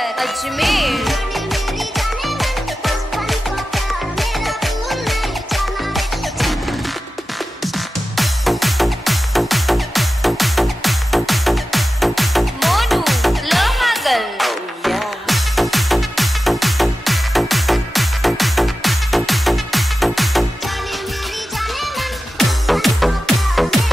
said. What you mean?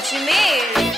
what you made.